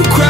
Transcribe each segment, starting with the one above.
You cried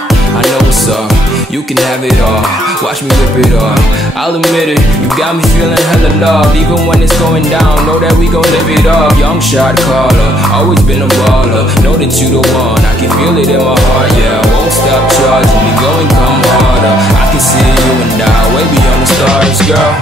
I know what's up, you can have it all. Watch me whip it up. I'll admit it, you got me feeling hella love. Even when it's going down, know that we gon' live it up. Young shot caller, always been a baller. Know that you the one, I can feel it in my heart. Yeah, I won't stop charging me, go and come harder. I can see you and I, way beyond the stars, girl.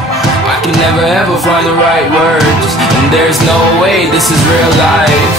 I can never ever find the right words, and there's no way this is real life.